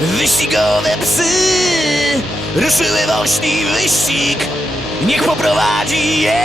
Wyścigowe psy ruszyły w ośni wyścig. Niech poprowadzi je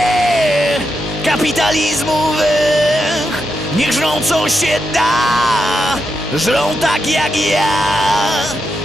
kapitalizmu węch. Niech żrą co się da, żrą tak jak ja.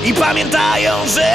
I pamiętają, że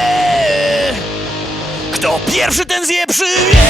kto pierwszy ten zje przywie.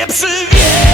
nie przywie